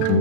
Добрий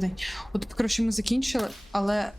день. От, коротше, ми закінчили, але.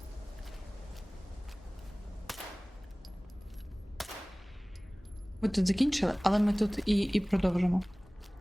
Ми тут закінчили, але ми тут і, і продовжимо.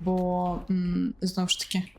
Бо знову ж таки,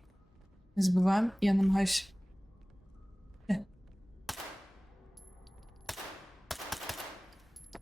не забуваємо, я намагаюсь. Де?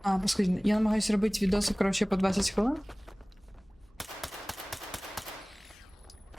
А, поскажіть, я намагаюся робити відоси, коротше, по 20 хвилин.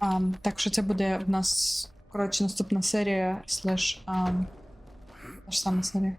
А, так що це буде в нас, коротше, наступна серія, слеш. А, та сама серія.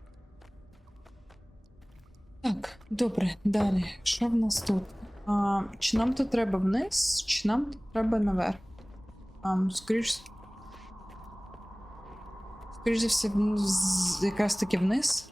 Так, добре, далі. Що в нас тут? А, чи нам тут треба вниз, чи нам тут треба наверх? А, скоріш. Скоріш за все, вниз, якраз таки вниз.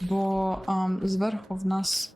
Бо а, зверху в нас.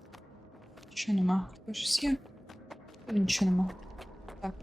Що нема? Хто щось є? Нічого нема. Так.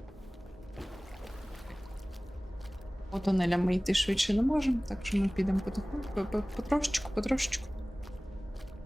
По тунелям ми йти швидше не можемо, так що ми підемо потихоньку, по- по- потрошечку, потрошечку.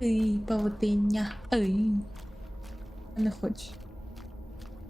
Ей, павутиння. Ей. Не хочу.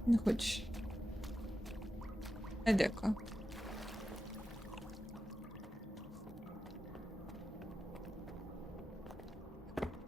Не хочу. Не дякую.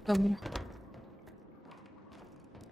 Добре.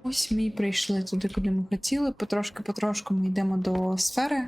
Ось ми і прийшли туди, куди ми хотіли. Потрошки-потрошку ми йдемо до сфери,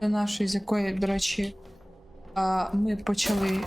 до нашої, з якої, до речі, ми почали,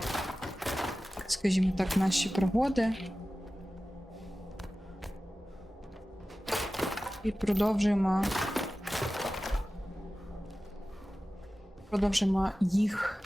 скажімо так, наші пригоди. І продовжуємо. Продовжуємо їх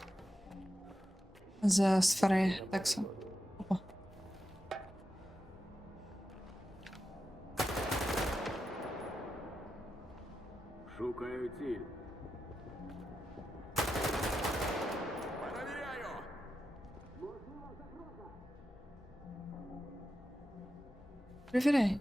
з сфери Тексу. Перевіряй.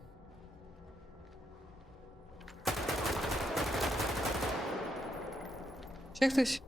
Ще хтось?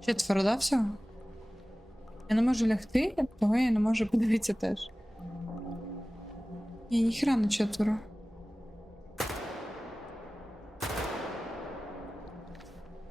Четверо, да, всього? Я не можу лягти, того я не можу подивитися теж. Ні, ніхера не четверо.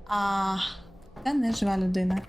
А, це не жива людина.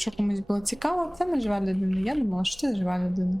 Якщо комусь було цікаво, це не жива людина. Я думала, що це жива людина.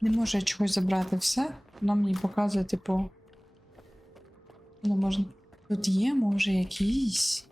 Не може я чогось забрати все. Вона мені показує, типу. Не можна. Тут є, може, якийсь.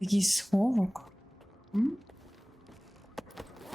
Якийсь сховок.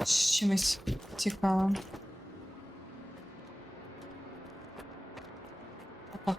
Чимось цікавим. Опа,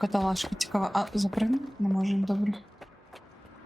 цікава. А, запрыгнемо? Не можемо, добре.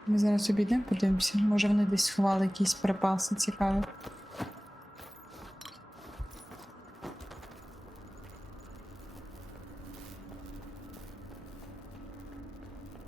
Ми зараз обійдемо, подивимося. Може вони десь сховали якісь припаси цікаві.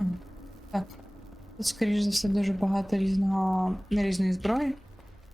М, Так. Тут, скоріш за все, дуже багато різного, різної зброї,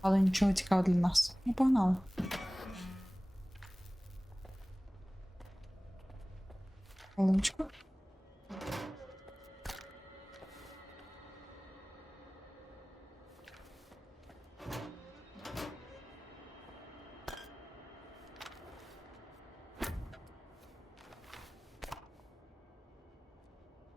але нічого цікавого для нас. Ну, погнали. Хвилиночку.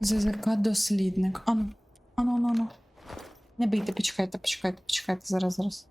ЗЗК дослідник. Ану, ану, ану, ану. Не бийте, почекайте, почекайте, почекайте, зараз, зараз.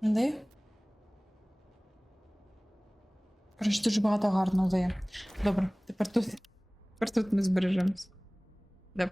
Не дає? Дуже багато гарного дає. Добре, тепер тут. Тепер тут ми збережемось. Де?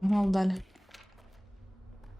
Погнали далі.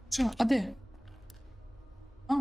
Що? А де? А,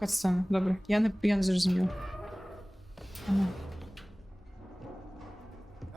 катсцена, добре. Я не, я не зрозумів. Ага.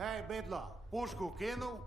Ей, бидло, пушку кинув?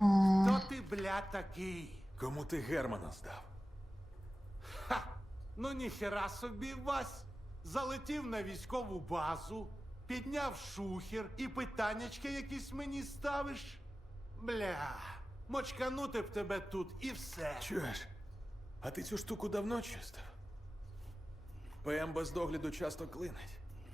О, То ти, блядь, такий. Кому ти Германа здав? Ха! Ну ніхера собі Вась. Залетів на військову базу, підняв шухер і питаннячки якісь мені ставиш. Бля, мочканути б тебе тут і все. Чуєш? А ти цю штуку давно чистив? ПМ без догляду часто клинить,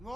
Ну,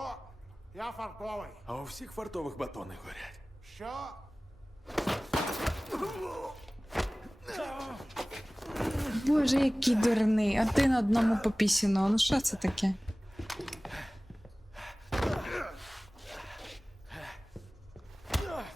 я фартовий. а у всіх фартових батони горять. Що? Боже, який дурний, а ти на одному попісіно. Ну що це таке?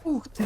Ух ти,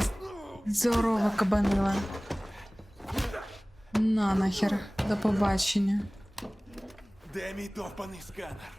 здорова кабанила. На нахер, до побачення. Де мій довбаний сканер?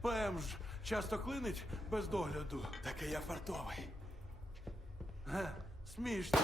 ПМ ж часто клинить без догляду. Таке я фартовий. Ге, Смішно.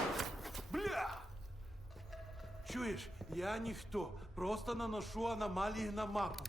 Бля! Чуєш, я ніхто, просто наношу аномалії на мапу.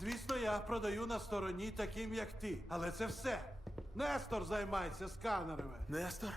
Звісно, я продаю на стороні таким, як ти. Але це все. Нестор займається сканерами. Нестор?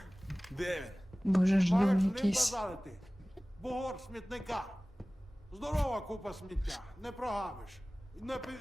Де він? Боже ж з ним якийсь. базарити. Бугор смітника. Здорова купа сміття. Не прогавиш. Не пи...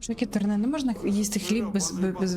Що яке не можна їсти хліб без, без,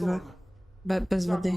без, без води.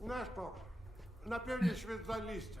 Дякую, на північ від Залістя.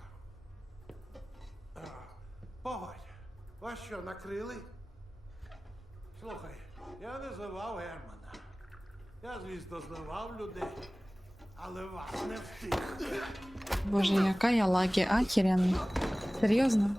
Погодь, вас що, накрили? Слухай, я не зливав Германа. Я, звісно, зливав людей, але вас не встиг. Боже, яка я лагі, ахеренно. Серйозно?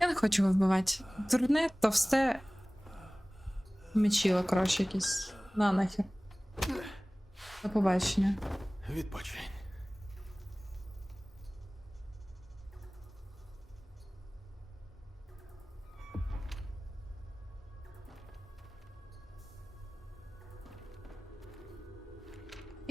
Я не хочу його вбивати. Дурне, товсте. Мечіло, коротше, якесь. На нахер. До побачення. Відпочинь.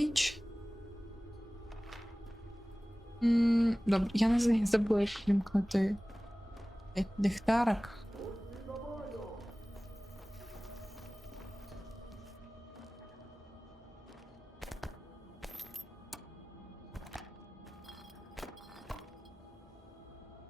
Іч. М, Добре, я не знаю, забула, як вімкнути цей ліхтарик.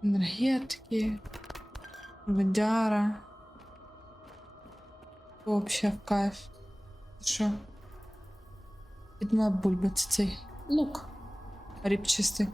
Енергетики, водяра. Вообще в кайф. Що? Підмала бульба, це цей лук. Ріпчистий.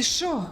Ти що?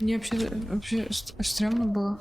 Мне вообще, вообще ст- стрёмно было.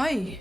Ай.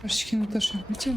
Трошечки не то, що хотів.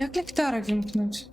Як ліхтарик вімкнуть?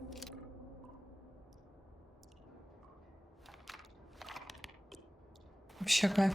Вообще кайф.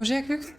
Вже як вік?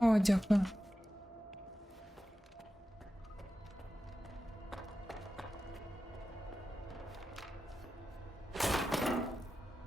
О, дякую.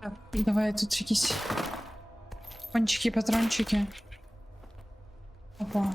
Так, давай тут якісь Пончики, патрончики. Опа.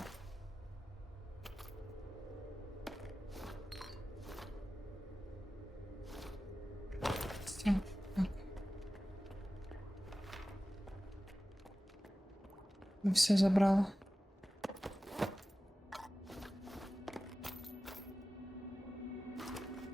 Ми все забрали.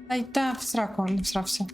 Ай, та в сраку, не всрався.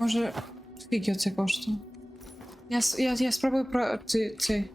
Може, скільки це коштує? Я, я, я спробую про цей.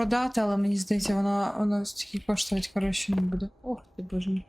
Продати, але мені здається, воно, воно стільки коштувати, коротше, не буде. Ох ти боже мій.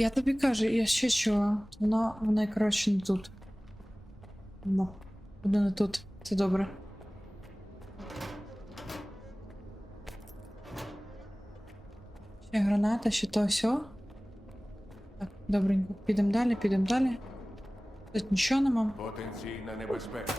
Я тобі кажу, я ще чула. Воно, воно, коротше, не тут. Ну, Воно не тут. Це добре. Ще граната, ще то все. Так, добренько. Підемо далі, підемо далі. Тут нічого нема. Потенційна небезпека.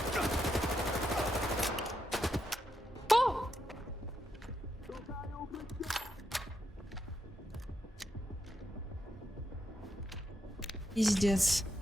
Пиздец. Це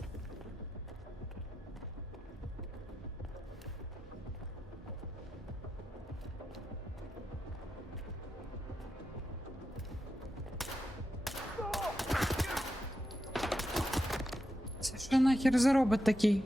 нахер за робот такий?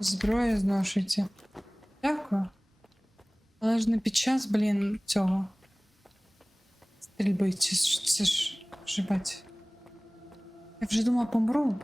Зброя зношується. Дякую. Але ж не під час, блін, цього. Стрільби, це це ж жебать. Я вже думала, помру.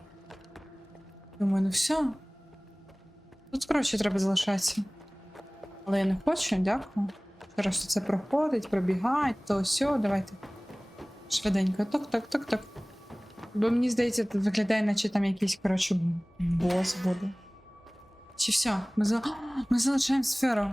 Думаю, ну все. Тут, коротше, треба залишатися. Але я не хочу, дякую. Зараз це проходить, пробігають, то все, давайте. Швиденько. Так, так, так, так. Бо мені здається, тут виглядає, наче там якийсь, коротше, бос буде. Чи все? Ми, за... Ми залишаємо сферу.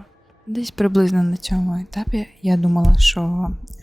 Десь приблизно на цьому етапі я думала, що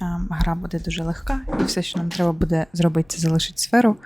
ем, гра буде дуже легка, і все, що нам треба буде зробити, це залишити сферу.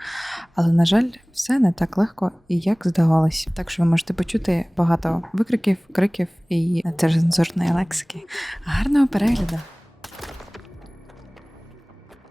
Але, на жаль, все не так легко і як здавалось. Так що ви можете почути багато викриків, криків і нецензурної лексики. Гарного перегляду!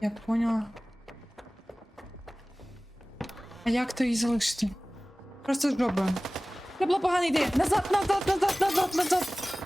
Я поняла. А як то її залишити? Просто зробимо. Це була погана ідея. Назад, назад, назад, назад, назад.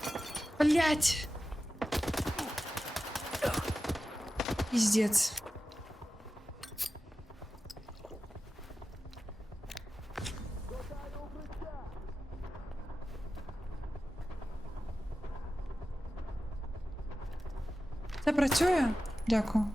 Блять. Пиздец. Це працює? Дякую.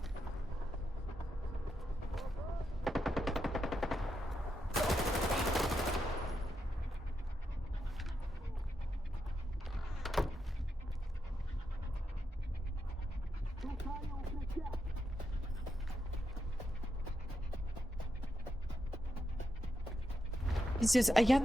Пиздец, а я...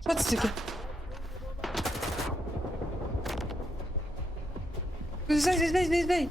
Що це таке? Дай, дай, дай,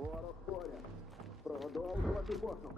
дай, поряд. Мені стрьомно.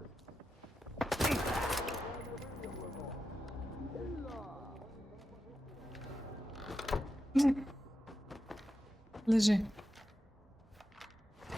Лежи.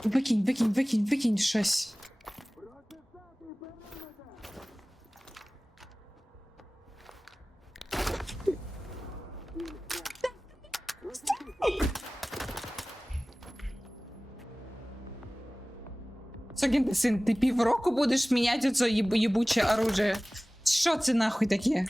Викинь, викинь, викинь, викинь щось. Согін, син, ти півроку будеш міняти їб- їбуче оружие. Що це нахуй таке?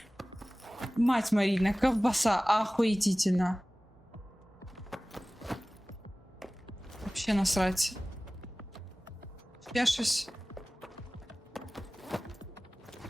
мать Марина, ковбаса, охуетительно. Вообще насрать. Ще щось.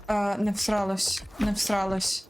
А, не всралось, не всралось.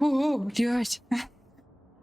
О, блядь.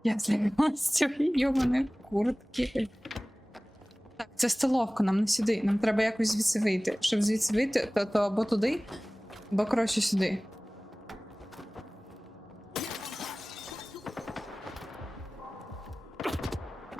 Я злякалась з цієї йобаної куртки. Так, це столовка, нам не сюди. Нам треба якось звідси вийти. Щоб звідси вийти, то, то або туди, або коротше сюди.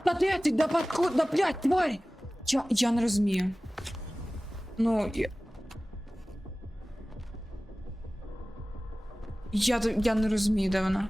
Та де ти? Да подход, да блядь, тварь! Я, я не розумію. Ну, я... Я, я не розумію, де вона.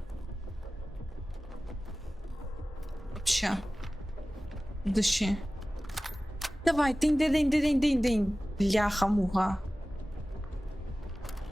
Вообще. Душі. Давай, динь динь динь динь динь динь Бляха муга.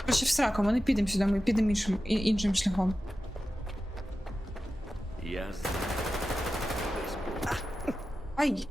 Короче, в сраку, ми не підемо сюди, ми підемо іншим, іншим шляхом. Я знаю. Ай!